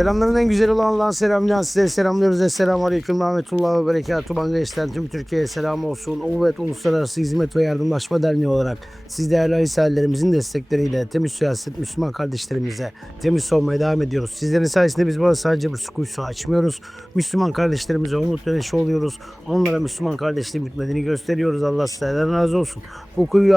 Selamların en güzel olan Allah'ın selamını size selamlıyoruz. Esselamu Aleyküm Rahmetullah ve Berekatuhu. Bangladeş'ten tüm Türkiye'ye selam olsun. UVET Uluslararası Hizmet ve Yardımlaşma Derneği olarak siz değerli Hisarelerimizin destekleriyle temiz siyaset Müslüman kardeşlerimize temiz olmaya devam ediyoruz. Sizlerin sayesinde biz burada sadece bir su açmıyoruz. Müslüman kardeşlerimize umut neşe oluyoruz. Onlara Müslüman kardeşliğin bitmediğini gösteriyoruz. Allah sizlerden razı olsun. Bu kuyuyu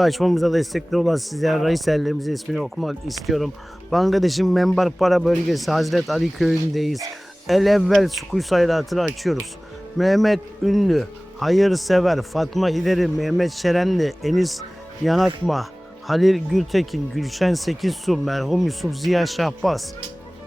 açmamıza destekli olan sizler Hisarelerimizin ismini okumak istiyorum. Bangladeş'in Membar Para bölgesi Hazret Ali köyündeyiz. El evvel su kuyusu hayratını açıyoruz. Mehmet Ünlü, Hayırsever, Fatma İleri, Mehmet Şerenli, Enis Yanatma, Halil Gültekin, Gülşen Sekizsu, merhum Yusuf Ziya Şahbaz,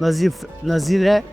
Nazif, Nazire,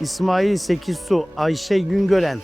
İsmail Sekizsu, Ayşe Güngören,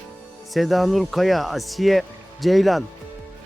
Seda Nur Kaya, Asiye Ceylan,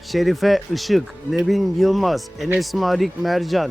Şerife Işık, Nevin Yılmaz, Enes Malik Mercan,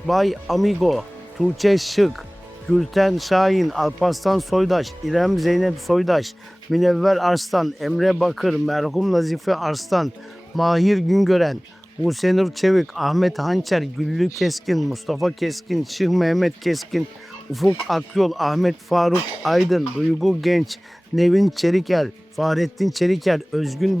Bay Amigo, Tuğçe Şık, Gülten Şahin, Alparslan Soydaş, İrem Zeynep Soydaş, Münevver Arslan, Emre Bakır, merhum Nazife Arslan, Mahir Güngören, Busenur Çevik, Ahmet Hançer, Güllü Keskin, Mustafa Keskin, Şıh Mehmet Keskin, Ufuk Akyol, Ahmet Faruk Aydın, Duygu Genç, Nevin Çelikel, Fahrettin Çelikel, Özgün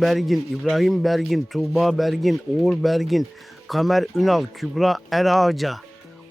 Bergin, İbrahim Bergin, Tuğba Bergin, Uğur Bergin, Kamer Ünal, Kübra Erağaca,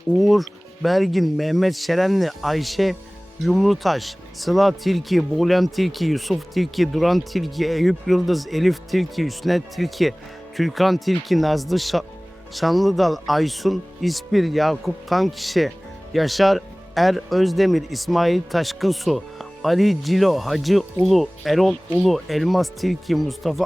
Uğur Bergin, Mehmet Şerenli, Ayşe Yumrutaş, Sıla Tilki, Buğlem Tilki, Yusuf Tilki, Duran Tilki, Eyüp Yıldız, Elif Tilki, Hüsnet Tilki, Türkan Tilki, Nazlı Şa- Şanlıdal, Aysun İspir, Yakup Tankişe, Yaşar Er Özdemir, İsmail Taşkınsu, Ali Cilo, Hacı Ulu, Erol Ulu, Elmas Tilki, Mustafa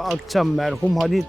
Akçam, merhum Halil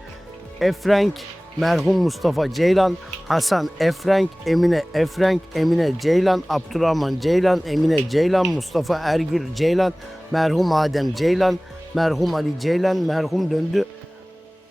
Efrenk, merhum Mustafa Ceylan, Hasan Efrenk, Emine Efrenk, Emine Ceylan, Abdurrahman Ceylan, Emine Ceylan, Mustafa Ergül Ceylan, merhum Adem Ceylan, merhum Ali Ceylan, merhum döndü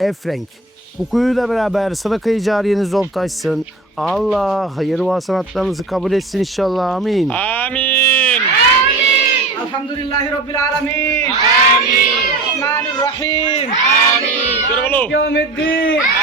Efrenk. Bu kuyuyla beraber sadaka-i cariyeniz oltaşsın. Allah hayır ve hasanatlarınızı kabul etsin inşallah. Amin. Amin. Amin. Elhamdülillahi Rabbil Alemin. Amin. Rahman Rahim. Amin. Yevmiddin. Amin.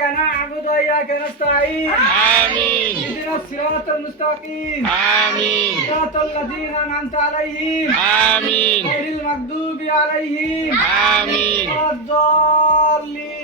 إياك نعبد وإياك نستعين آمين اهدنا الصراط المستقيم آمين صراط الذين أنعمت عليهم آمين غير المغضوب عليهم آمين ولا الضالين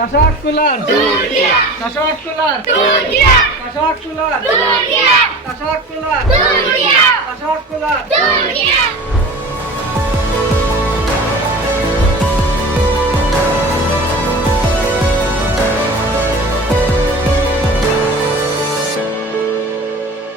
Taşakkular. Türkiye. Taşakkular. Türkiye. Taşakkular. Türkiye. Taşakkular. Türkiye. Taşakkular. Türkiye.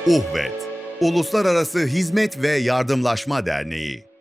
UHVET Uluslararası Hizmet ve Yardımlaşma Derneği